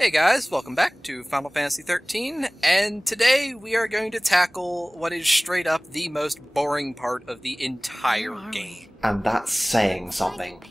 Hey guys, welcome back to Final Fantasy XIII, and today we are going to tackle what is straight up the most boring part of the entire game. And that's saying something.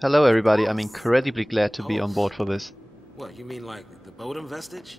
Hello everybody, I'm incredibly glad to be on board for this. What, you mean like the Bodhum vestige?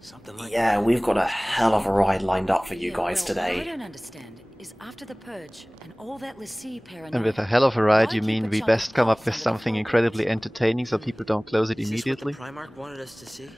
Something like that. Yeah, that. we've got a hell of a ride lined up for you Yeah, guys well, What I today. don't understand is after the purge and all that l'Cie paranoia. And with a hell of a ride you mean we best come up with something incredibly entertaining so people don't close it Is this what the immediately? Primarch wanted us to see?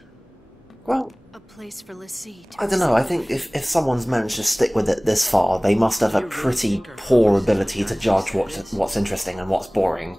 Well, A place for l'Cie to I don't know, I think if, if someone's managed to stick with it this far, they must have a pretty poor ability to judge what's, what's interesting and what's boring.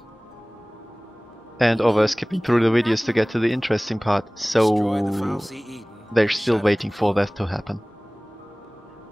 And over skipping through the videos to get to the interesting part, Destroy the so they're still waiting for that to happen.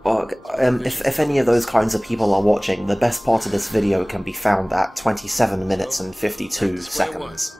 But um, if, if any of those kinds of people are watching, the best part of this video can be found at 27 minutes and 52 seconds.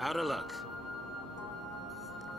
Out of luck.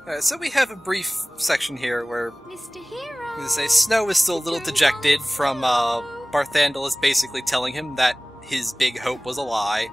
Uh, so we have a brief section here where Mr. Hero. we say Snow is still a little dejected from uh, Barthandelus basically telling him that his big hope was a lie,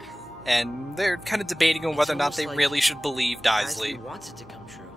and they're kind of debating on whether or not they really should believe Isley Dysley. wants it to come true.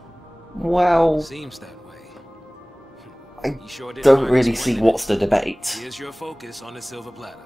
Well, Seems that way. I sure don't really see it. what's the debate. Here's your focus on the silver platter.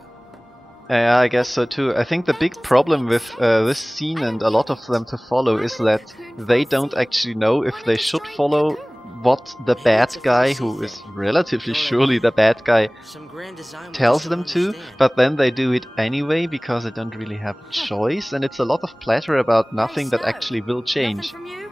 Yeah, I guess so too. I think the big problem with uh, this scene and a lot of them to follow is that they don't actually know if they should follow what the bad guy, who is relatively surely the bad guy, Some grand design we tells them to, but then they do it anyway because they don't really have a choice, and it's a lot of platter about nothing that actually will change Nothing from you?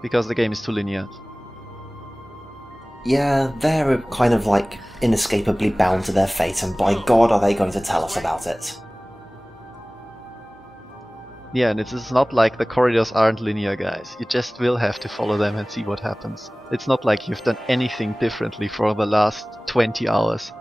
because the game is too linear. Yeah, they're kind of like inescapably bound to their fate, and by God are they going to tell us about it. Yeah, and it's, it's not like the corridors aren't linear, guys. You just will have to follow them and see what happens. It's not like you've done anything differently for the last 20 hours.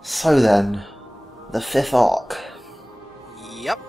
So then, the fifth arc. Yep.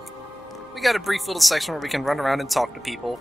We got a brief little section where we can run around and talk to people,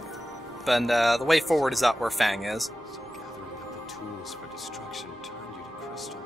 but uh, the way forward is out where Fang is. So gathering up the tools for destruction turned you to Crystal.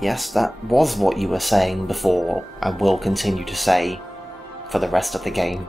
Yes, that was what you were saying before, and will continue to say for the rest of the game.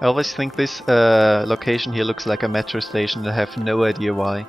I always think this uh, location here looks like a metro station and I have no idea why.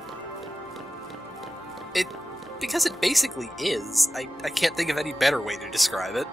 It because it basically is. I, I can't think of any better way to describe it.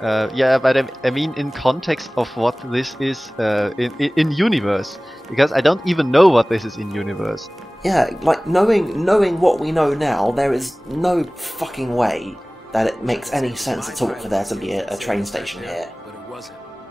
Uh, yeah, but I, I mean in context of what this is uh, in, in, universe, because I don't even know what this is in universe. Yeah, like knowing knowing what we know now, there is no fucking way that it makes any sense at all for there to be a, a train station here.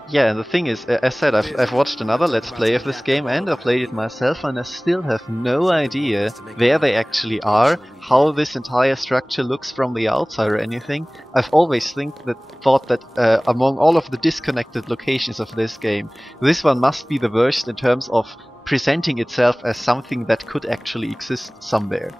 But it wasn't. Yeah, and the thing is, as said, I've, I've watched another Let's Play of this game and I played it myself and I still have no idea where they actually are, how this entire structure looks from the outside or anything. I've always think that thought that uh, among all of the disconnected locations of this game, this one must be the worst in terms of presenting itself as something that could actually exist somewhere.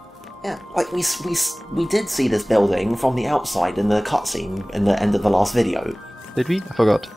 Yeah, like we we we did see this building from the outside in the cutscene in the end of the last video. Did we? I forgot.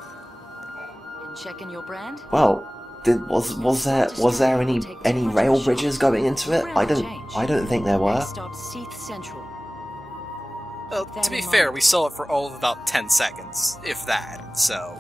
Checking your brand? Well, did was was there was there any any rail bridges going into it? I don't I don't think there were. Next stop, Cieth Central. Well, to be fair, we saw it for all of about 10 seconds, if that, so.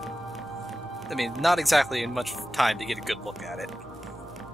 I mean, not exactly in much time to get a good look at it.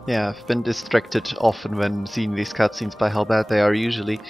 Yeah, I've been distracted often when seeing these cutscenes by how bad they are usually.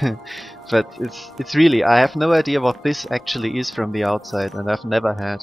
but it's it's really I have no idea what this actually is from the outside and I've never had.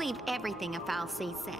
Don't believe everything a Fal'Cie says.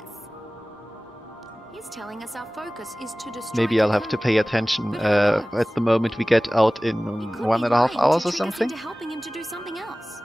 He's telling us our focus is to destroy Maybe I'll have to pay attention uh, at the moment we get out in one and a half one be and a half lying to hours or something. into helping him to do something else.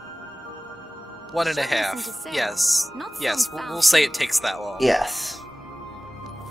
One and a Should listen half. to Serah, Yes. not Yes, we'll, we'll say it takes that long. Yes.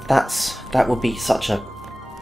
That's that would be such a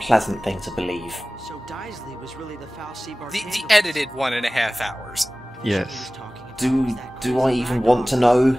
pleasant thing to believe. So Dysley was really the Fal'Cie The, the edited one and a half hours. Yes. Do do I even want to know?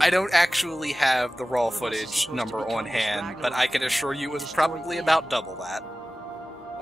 I don't actually have the raw footage number on hand, but I can assure you it was probably about double that.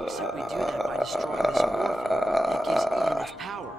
Except we do that by destroying this world. It gives Eden its power.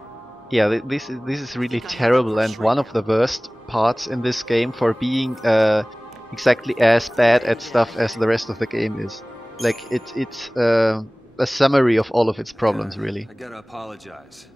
Yeah, this is this is really terrible and one of the worst parts in this game for being uh, exactly as bad at stuff as the rest of the game is. Like it it's uh, a summary of all of its problems, really. I gotta apologize.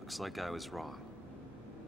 Looks like I was wrong.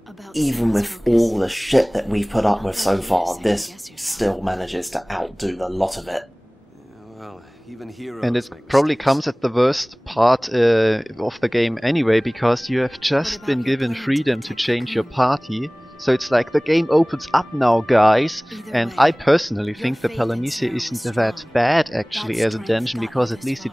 About even with all the shit that we've put up with so far, this still manages to outdo the lot of it. Yeah, well, even heroes And it probably comes at the worst part uh, of the game anyway, because you have just been given freedom to change your party. So it's like the game opens up now, guys. Either And way, I personally think the faith Palamecia isn't was that bad actually That as a dungeon, because at least it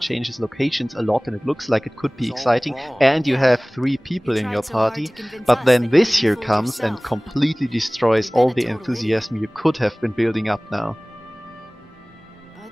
changes locations a lot and it looks like it could be It's exciting. wrong. And you have three people You in your so party. But then this here fooled comes and completely destroys all the enthusiasm you could have been building up now.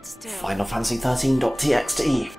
Final Fantasy 13.txt.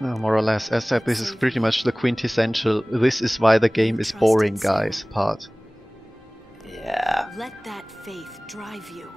No, more or less. As said, this is pretty much the quintessential this is why the game is boring, guys part. Yeah. let that faith drive you.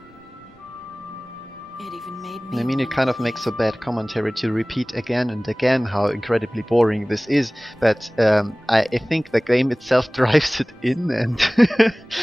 It even made me. I mean, it kind of makes a bad commentary to repeat again and again how incredibly boring this is, but um, I, I think the game itself drives it in, and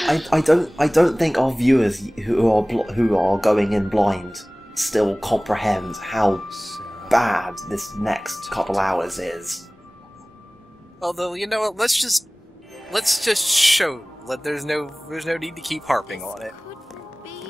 I, I don't I don't think our viewers who are bl- who are going in blind still comprehend how bad this next couple hours is. Although you know what, let's just let's just show. Let there's no there's no need to keep harping on it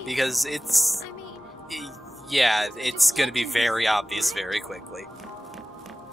because it's yeah it's gonna be very obvious very quickly.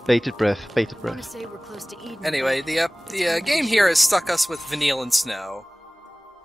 bated breath, bated I want to breath. say we're close to Eden. Anyway, the uh, the uh, game here has stuck us with Vanille and Snow,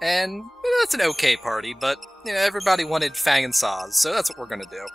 and you know, that's an okay party. But you know everybody wanted Fang and Sazh, so that's what we're gonna do.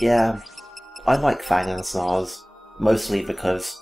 Yeah, I like Fang and Sazh mostly because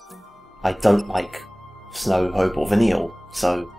I don't like Snow, Hope, or Vanille. So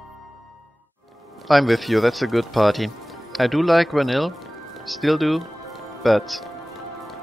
I'm with you, that's a good party. I do like Vanille, still do, but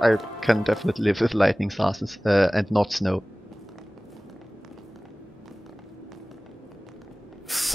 I can definitely live with lightning classes uh, and not snow.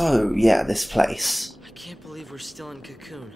so yeah, this place. I can't believe we're still in Cocoon.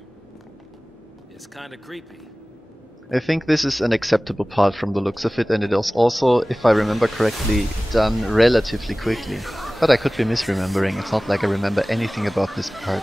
It's kinda creepy. I think this is an acceptable part from the looks of it, and it is also, if I remember correctly, done relatively quickly. But I could be misremembering, it's not like I remember anything about this part.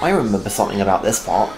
I remember something about this part.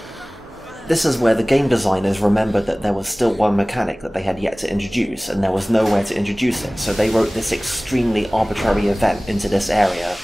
This is where the game designers remembered that there was still one mechanic that they had yet to introduce, and there was nowhere to introduce it, so they wrote this extremely arbitrary event into this area,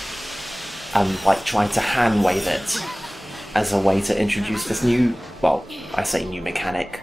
and like tried to hand wave it as a way to introduce this new, well, I say new mechanic.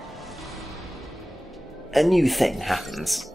A new thing happens.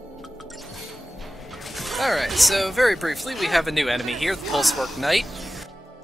Alright, so very briefly, we have a new enemy here, the Pulsework Knight.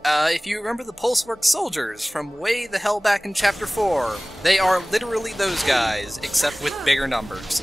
Uh, if you remember the Pulsework Soldiers from way the hell back in Chapter 4, they are literally those guys, except with bigger numbers.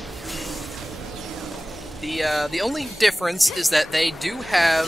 The, uh, the only difference is that they do have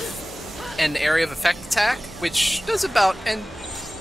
an area of effect attack, which does about, and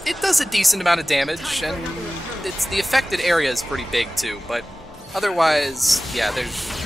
it does a decent amount of damage, and it's the affected area is pretty big too, but otherwise, yeah, there's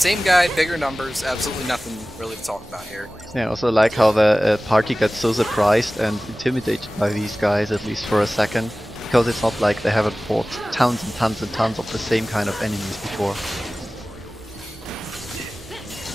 same guy, bigger numbers, absolutely nothing really to talk about here. Yeah, I also like how the uh, party gets so surprised and intimidated by these guys, at least for a second, because it's not like they haven't fought tons and tons and tons of the same kind of enemies before.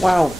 Well,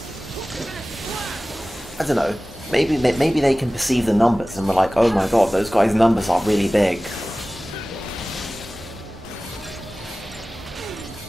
I don't know. Maybe they, maybe they can perceive the numbers and we're like, oh my god, those guys' numbers are really big.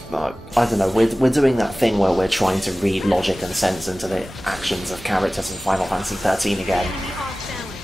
No, I don't know. We're, we're doing that thing where we're trying to read logic and sense into the actions of characters in Final Fantasy 13 again.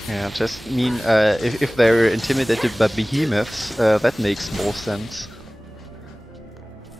Yeah, just mean uh, if, if they're intimidated by behemoths, uh, that makes more sense.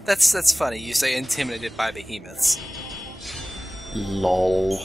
That's that's funny. You say intimidated by behemoths. Lol.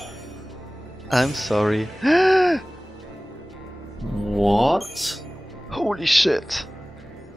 I'm sorry. What? Holy shit!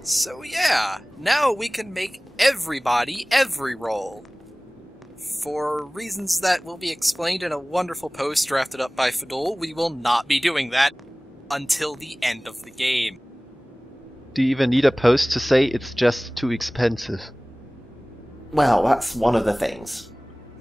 So yeah, now we can make everybody every role. For reasons that will be explained in a wonderful post drafted up by Fadul, we will not be doing that until the end of the game. Do you even need a post to say it's just too expensive? Well, that's one of the things.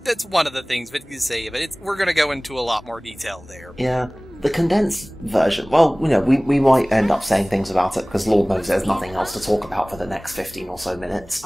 That's one of the things but you say, but it's, we're going to go into a lot more detail there. Yeah, the condensed version. Well, you know, we, we might end up saying things about it because Lord knows there's nothing else to talk about for the next 15 or so minutes.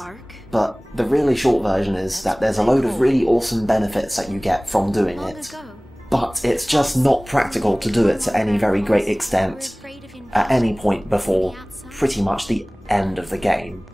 But the really short version is that there's a load of really awesome benefits that you get from doing it, but it's just not practical to do it to any very great extent at any point before pretty much the end of the game.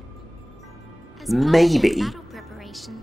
Maybe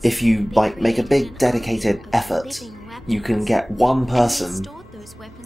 if you like make a big dedicated effort, you can get one person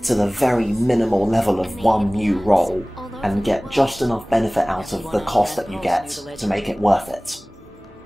to the very minimal level of one new role and get just enough benefit out of the cost that you get to make it worth it.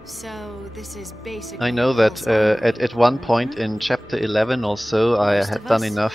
So this is basically I know that uh, at, at one point in chapter 11 or so I had done enough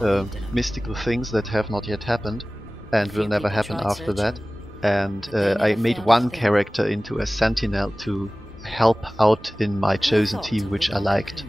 uh, believed in 'em. mystical things that have not yet happened and will never happen after that. And uh, I made one character into a sentinel to help out in my chosen team, which I liked.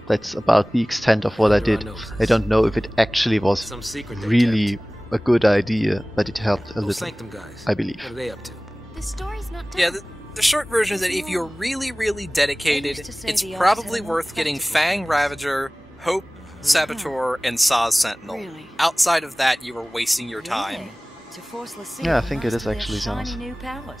Him. That's about the extent of what I did. I don't know if it actually was Some secret really kept. a good idea, but it helped a Those little. Sanctum guys. I believe. What are they up to? The story's not done. Yeah, the, the short version is that if you're really, really dedicated, used to say it's probably worth getting Fang Ravager, Hope, mm-hmm. Saboteur, and Sazh Sentinel. Really? Outside of that, you are wasting your time. Yeah. To force l'Cie Yeah, I think it is actually shiny new powers.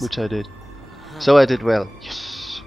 Which I did. So I did well. Yes.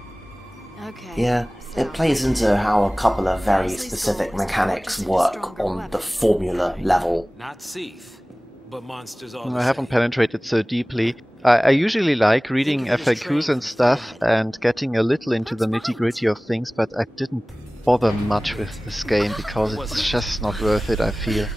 Okay. Yeah, so- it plays into how a couple of very specific goal is to mechanics work on the formula level. Not Cieth, but monsters all I haven't penetrated so deeply. I, I usually like reading Think of his FAQs and stuff and getting a little into the nitty gritty of things, but I didn't bother much with this game because it's just not worth it, I feel.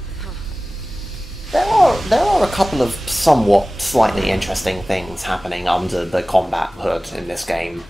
There are there are a couple of somewhat slightly interesting things happening under the combat hood in this game.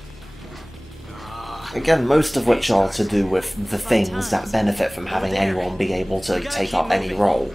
Again, most of which are to do with the things that benefit from having anyone be able to take up any role.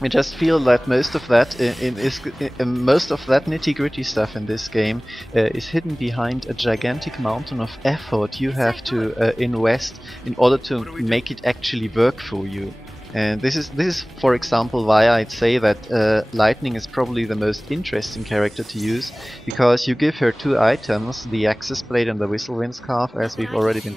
I just feel that most of that in, in in most of that nitty gritty stuff in this game uh, is hidden behind a gigantic mountain of effort you have to uh, invest in order to make it actually work for you. And this is this is, for example, why I'd say that uh, Lightning is probably the most interesting character to use, because you give her two items, the Access Blade and the Whistlewind Scarf, as we've already been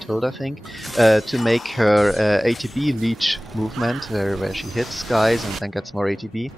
told, I think, uh, to make her uh, ATB leech movement, where, where she hits guys and then gets more ATB.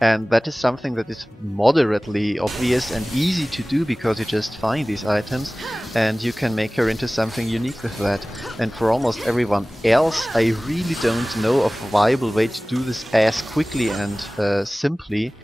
And that is something that is moderately obvious and easy to do because you just find these items and you can make her into something unique with that. And for almost everyone else, I really don't know of a viable way to do this as quickly and uh, simply.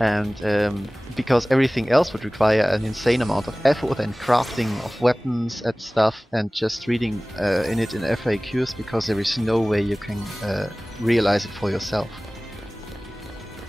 And um, because everything else would require an insane amount of effort and crafting of weapons and stuff, and just reading uh, in it in FAQs because there is no way you can uh, realize it for yourself.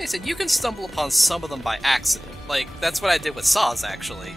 They said you can stumble upon some of them by accident. Like, that's what I did with Sazh, actually.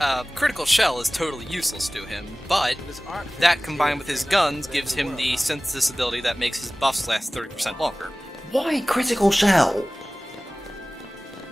Uh, Critical Shell is totally useless to him, but This art thing that is combined with his guns gives him the synthesis ability that makes his buffs last 30% longer. Why critical shell?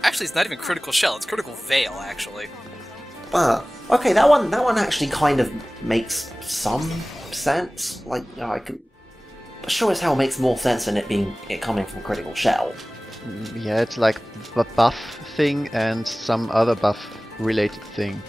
Actually, it's not even Critical Shell, it's Critical Veil, actually. Ah, okay, that one that one actually kind of makes some sense. Like I could, sure as hell it makes more sense than it being it coming from critical shell. Yeah, it's like a buff thing and some other buff related thing.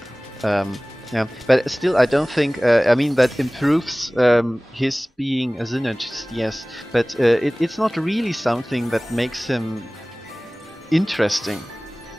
Um, yeah, but still, I don't think. Uh, I mean, that improves um, his being a synergist, yes, but uh, it, it's not really something that makes him interesting.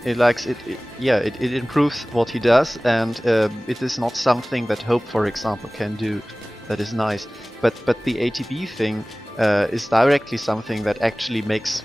It likes it, it yeah, it, it improves what he does, and uh, it is not something that Hope, for example, can do. That is nice, but but the ATB thing uh, is directly something that actually makes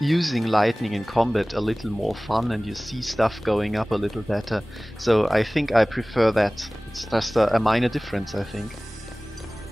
using lightning in combat a little more fun and you see stuff going up a little better. So I think I prefer that. It's just a, a minor difference, I think.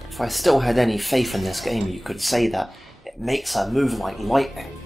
If I still had any faith in this game, you could say that it makes her move like lightning.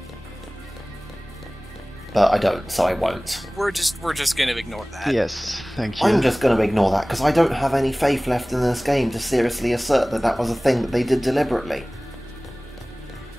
But I don't, so I won't. We're just we're just gonna ignore that. Yes, thank you. I'm just going to ignore that because I don't have any faith left in this game to seriously assert that that was a thing that they did deliberately.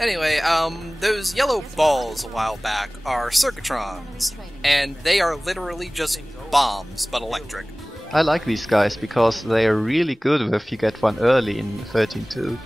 Anyway, um, those yellow balls a while back are circuitrons, and they are literally just bombs, but electric. I like these guys because they are really good if you get one early in 13.2.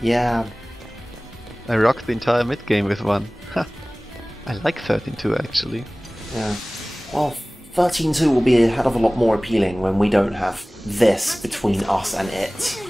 Yeah, I rocked the entire mid game with one. I like 13.2 actually. yeah. Well, 13.2 will be a hell of a lot more appealing when we don't have this between us and it.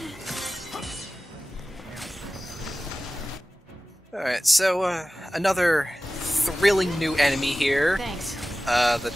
Alright, so, uh, another thrilling new enemy here. Thanks. Uh, the,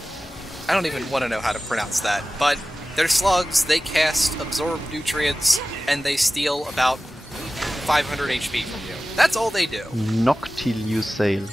I don't even want to know how to pronounce that, but they're slugs, they cast absorb nutrients, and they steal about 500 HP from you. That's all they do. Noctilucale.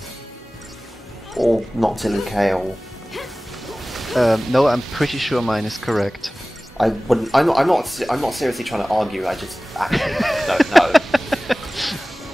Or Noctilucale. Um, no, I'm pretty sure mine is correct. I wouldn't. I'm not. I'm not. I'm not seriously trying to argue. I just actually don't know.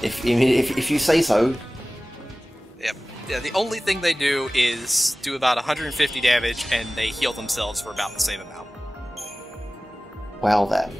If I mean, if if you say so, Yep. Yeah, the only thing they do is do about 150 damage and they heal themselves for about the same amount. well then.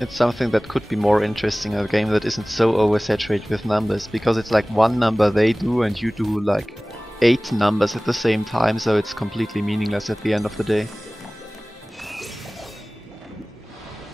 It's something that could be more interesting in a game that isn't so oversaturated with numbers, because it's like one number they do and you do like eight numbers at the same time, so it's completely meaningless at the end of the day.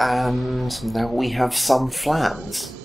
And now we have some flans.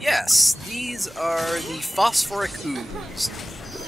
Yes, these are the phosphoric ooze,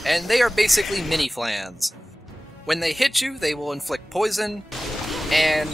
and they are basically mini flans. When they hit you, they will inflict poison, and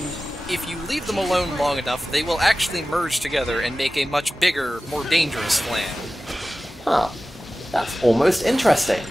if you leave them alone long enough, they will actually merge together and make a much bigger, more dangerous flan. Huh. That's almost interesting.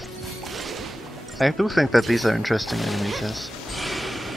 I do think that these are interesting enemies, yes.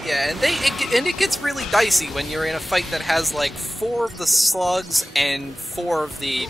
Yeah, and they it, and it gets really dicey when you're in a fight that has like four of the slugs and four of the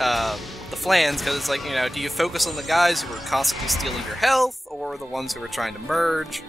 uh, the flans, because it's like you know, do you focus on the guys who are constantly stealing your health, or the ones who are trying to merge?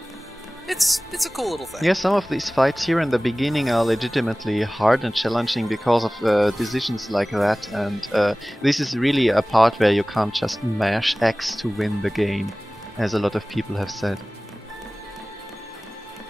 It's it's a cool little thing. Yeah, some of these fights here in the beginning are legitimately hard and challenging because of uh, decisions like that, and uh, this is really a part where you can't just mash X to win the game, as a lot of people have said.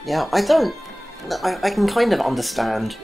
Yeah, I don't. I, I can kind of understand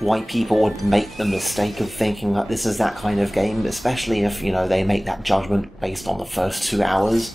why people would make the mistake of thinking that this is that kind of game, especially if, you know, they make that judgment based on the first two hours.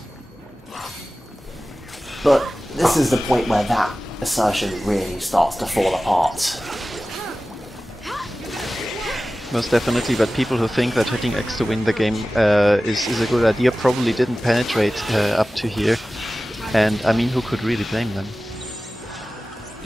But this is the point where that assertion really starts to fall apart. Most definitely, but people who think that hitting X to win the game uh, is, is a good idea probably didn't penetrate uh, up to here. And I mean, who could really blame them?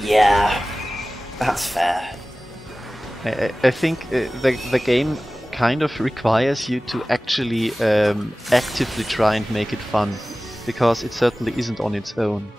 Yeah, that's fair. I, I- think uh, the, the game kind of requires you to actually um, actively try and make it fun, because it certainly isn't on its own.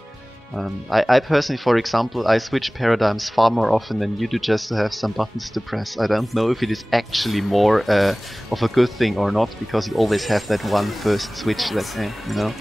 Um, I, I personally, for example, I switch paradigms far more often than you do just to have some buttons to press. I don't know if it is actually more uh, of a good thing or not, because you always have that one first switch that, eh, you know.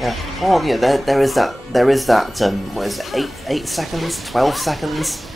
Yeah. Oh yeah. There, there is that. There is that. Um, what is it? Eight, eight seconds, twelve seconds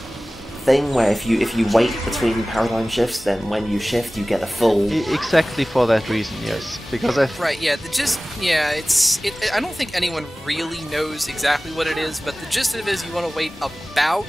thing where if you if you wait between paradigm shifts, then when you shift, you get a full. Exactly for that reason, yes. Because I Right, yeah, the gist, yeah, it's, it, I don't think anyone really knows exactly what it is, but the gist of it is you want to wait about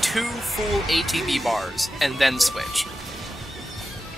two full ATB bars and then switch.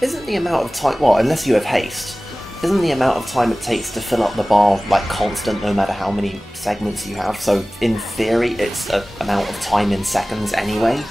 Isn't the amount of time? Well, unless you have haste, isn't the amount of time it takes to fill up the bar like constant, no matter how many segments you have? So in theory, it's a amount of time in seconds anyway.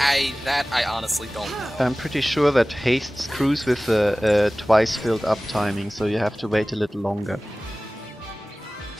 I, that I honestly don't know. I'm pretty sure that haste screws with a, a twice filled up timing, so you have to wait a little longer.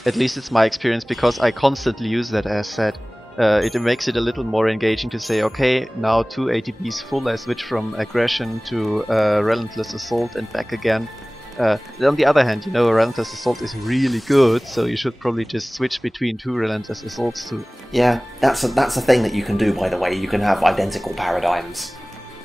At least it's my experience because I constantly use that as said. Uh, it makes it a little more engaging to say, okay, now two ATBs full, I switch from aggression to uh, relentless assault and back again. Uh, on the other hand, you know, relentless assault is really good, so you should probably just switch between two relentless assaults to Yeah, that's a, that's a thing that you can do. By the way, you can have identical paradigms.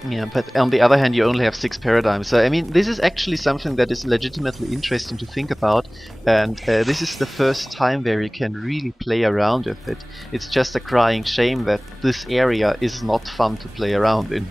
Yeah, but on the other hand, you only have six paradigms. So, I mean, this is actually something that is legitimately interesting to think about, and uh, this is the first time where you can really play around with it. It's just a crying shame that this area is not fun to play around in.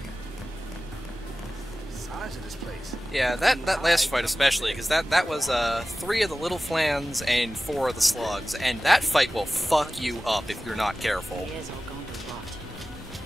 Size of this place. Yeah, that, that last fight especially, because that, that was uh, three of the little flans and four of the slugs, and that fight will fuck you up if you're not careful.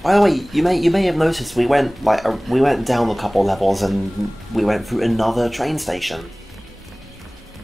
By the way, you may you may have noticed we went like uh, we went down a couple levels and we went through another train station.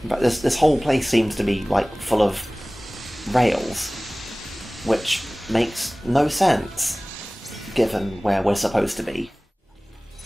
But this this whole place seems to be like full of rails, which makes no sense given where we're supposed to be.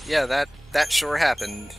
Yeah, that, that sure happened.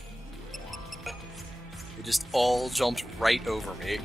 It just all jumped right over me.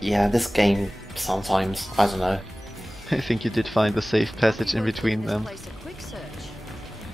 Yeah, this game sometimes I don't know. I think you did find a safe passage in between them.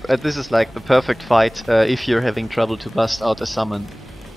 But this is like the perfect fight uh, if you're having trouble to bust out a summon.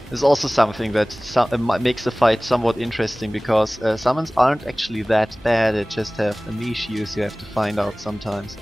There's also something that so- uh, makes the fight somewhat interesting because uh, summons aren't actually that bad, they just have a niche use you have to find out sometimes.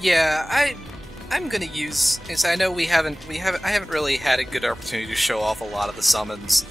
Yeah, I I'm gonna use. Is I know we haven't we haven't I haven't really had a good opportunity to show off a lot of the summons.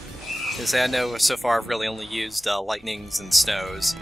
Because I know so far I've really only used uh, lightnings and snows.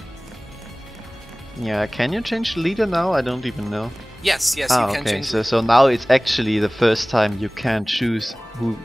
Yeah, can you change leader now? I don't even know. Yes, yes, ah, you can okay. change. So so now it's actually the first time you can choose who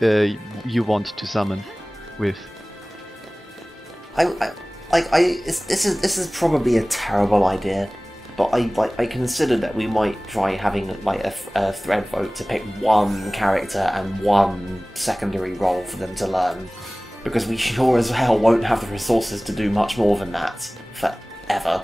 uh, you want to summon with. I, I like I it's, this is this is probably a terrible idea, but I like I considered that we might try having like a, a thread vote to pick one character and one secondary role for them to learn, because we sure as hell won't have the resources to do much more than that forever.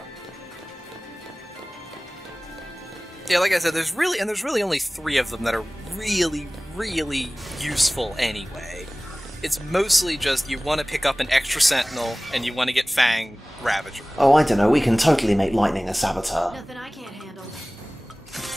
Yeah, like I said, there's really and there's really only three of them that are really, really useful anyway. It's mostly just you want to pick up an extra sentinel and you want to get Fang Ravager. Oh, I don't know. We can totally make lightning a saboteur. Nothing I can't handle.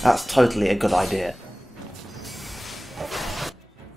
That's totally a good idea.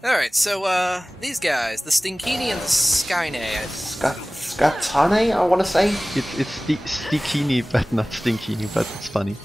Alright, so uh these guys, the Stinkini and the Skyne. Scat- Skatane, I want to say. It's it's sti- Stikini, but not Stinkini, but it's funny.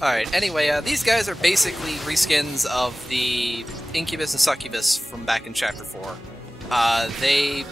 Alright, anyway, uh, these guys are basically reskins of the Incubus and Succubus from back in Chapter 4. Uh, they...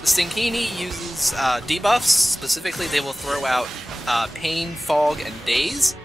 The Stinkini uses uh, debuffs. Specifically, they will throw out uh, Pain, Fog, and Daze.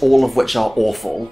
All of which are awful.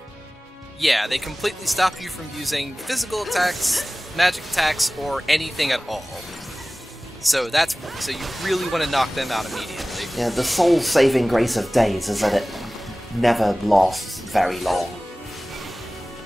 Yeah, they completely stop you from using physical attacks, magic attacks, or anything at all. So that's so you really want to knock them out immediately. Yeah, the sole saving grace of Daze is that it never lasts very long.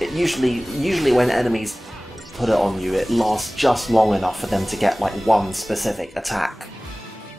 It usually, usually when enemies put it on you, it lasts just long enough for them to get like one specific attack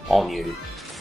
on you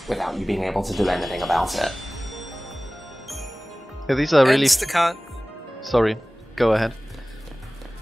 without you being able to do anything about it. Yeah, these are really. And Stakhan, Sorry, go ahead.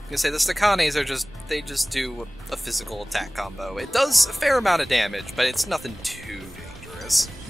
I'm gonna say the Stakanes are just they just do a, a physical attack combo. It does a fair amount of damage, but it's nothing too dangerous.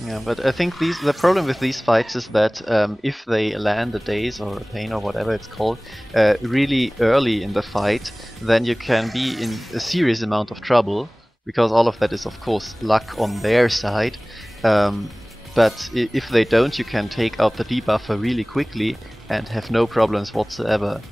Yeah, but I think these the problem with these fights is that um, if they land a daze or a pain or whatever it's called uh, really early in the fight, then you can be in a serious amount of trouble because all of that is of course luck on their side. Um, but if they don't, you can take out the debuffer really quickly and have no problems whatsoever.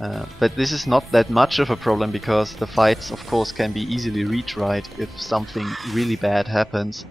Uh, but this is not that much of a problem because the fights of course can be easily retried if something really bad happens.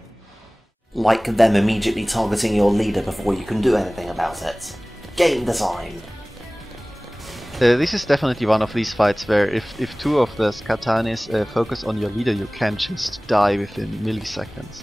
Like them immediately targeting your leader before you can do anything about it. Game design. Uh, this is definitely one of these fights where if, if two of the Skatanis uh, focus on your leader, you can just die within milliseconds.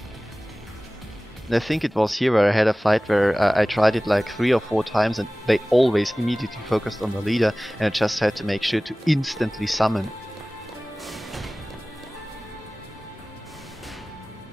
And I think it was here where I had a fight where uh, I tried it like three or four times and they always immediately focused on the leader and I just had to make sure to instantly summon.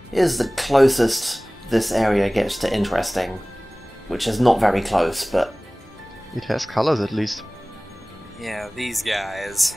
Here's the closest this area gets to interesting, which is not very close, but It has colors at least. Yeah, these guys.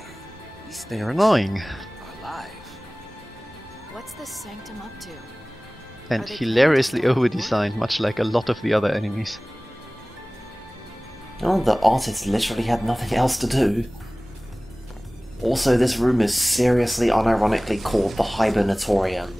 They're annoying Alive. What's the Sanctum up to? and hilariously planning to over-designed, much like a lot of the other enemies. oh, the artist literally had nothing else to do. Also, this room is seriously unironically called the Hibernatorium.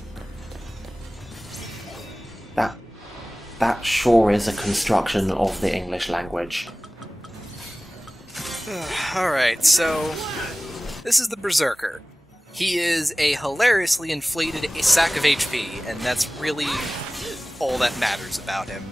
That sure is a construction of the English language. Alright, so this is the Berserker. He is a hilariously inflated sack of HP, and that's really all that matters about him.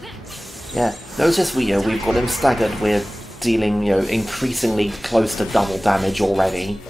Yeah, notice we uh, we've got him staggered. We're dealing you know increasingly close to double damage already,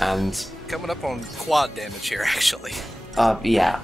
and Coming up on quad damage here, actually. uh yeah,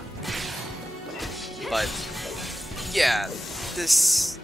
But yeah, this.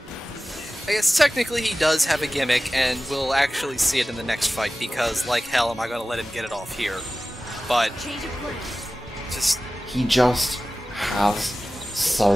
I guess technically he does have a gimmick, and we'll actually see it in the next fight because, like hell, am I going to let him get it off here? But just he just has so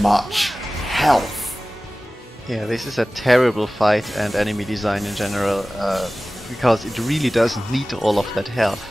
much health. Yeah, this is a terrible fight and enemy design in general, uh, because it really doesn't need all of that health.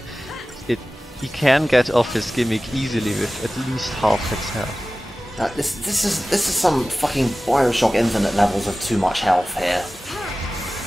It he can get off his gimmick easily with at least half its health. Uh, this this is this is some fucking Bioshock Infinite levels of too much health here.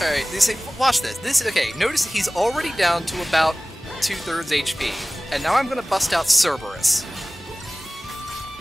Alright, they say, watch this. This okay. Notice he's already down to about two thirds HP, and now I'm gonna bust out Cerberus.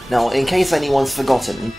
Now, in case anyone's forgotten,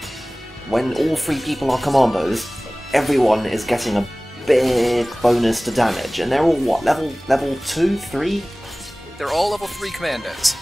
when all three people are commandos, everyone is getting a big bonus to damage, and they're all what level level two, three? They're all level three commandos.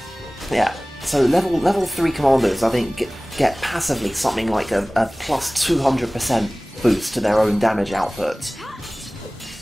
Yeah. So level level three commandos, I think, get get passively something like a, a plus 200% boost to their own damage output.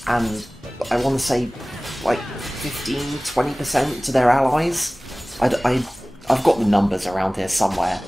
And I want to say like 15-20% to their allies. I, I, I've got the numbers around here somewhere.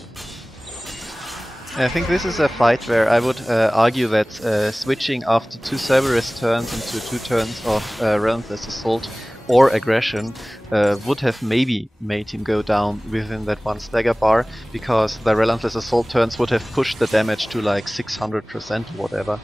I think this is a fight where I would uh, argue that uh, switching after two Cerberus turns into two turns of uh, Relentless Assault or Aggression uh, would have maybe made him go down within that one stagger bar because the Relentless Assault turns would have pushed the damage to like 600% or whatever.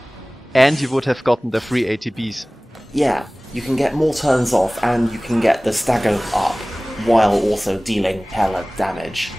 And you would have gotten the free ATBs. Yeah, you can get more turns off and you can get the stagger up while also dealing hella damage.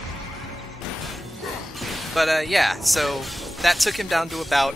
But uh, yeah, so that took him down to about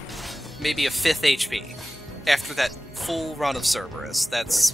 maybe a fifth HP after that full run of Cerberus. That's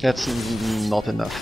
That's not enough.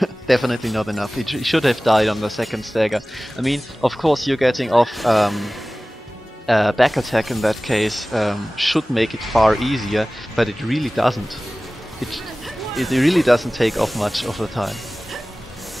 yeah. Definitely not enough. He, sh- he should have died on the second stagger. I mean, of course, you're getting off um, uh, back attack in that case um, should make it far easier, but it really doesn't. It it really doesn't take off much of the time.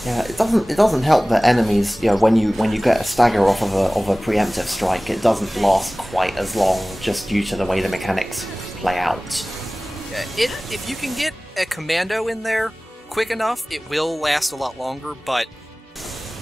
Yeah, it doesn't it doesn't help that enemies, you know, when you when you get a stagger off of a of a preemptive strike, it doesn't last quite as long just due to the way the mechanics play out. uh, it. If you can get a commando in there quick enough, it will last a lot longer. But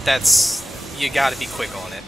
that's you got to be quick on it.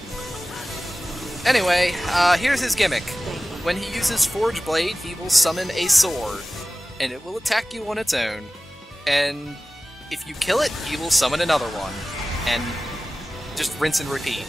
Anyway, uh, here's his gimmick. When he uses Forge Blade, he will summon a sword, and it will attack you on its own. And if you kill it, he will summon another one, and just rinse and repeat.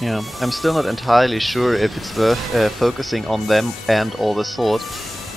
Yeah, I'm still not entirely sure if it's worth uh, focusing on them and all the sword,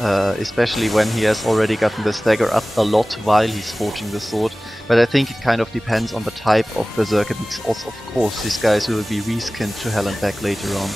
uh, especially when he has already gotten the stagger up a lot while he's forging the sword. But I think it kind of depends on the type of berserker, because also, of course these guys will be reskinned to hell and back later on.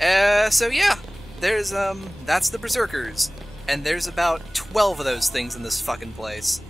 Uh, so yeah, there's um, that's the berserkers, and there's about twelve of those things in this fucking place.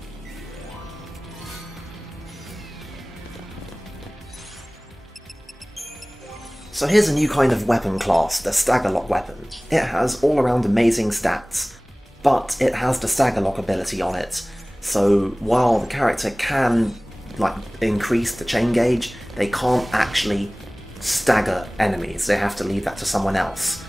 So here's a new kind of weapon class, the Staggerlock weapon. It has all around amazing stats, but it has the Staggerlock ability on it. So while the character can like increase the chain gauge, they can't actually stagger enemies. They have to leave that to someone else.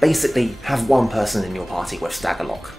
Basically, have one person in your party with Staggerlock,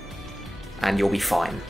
and you'll be fine.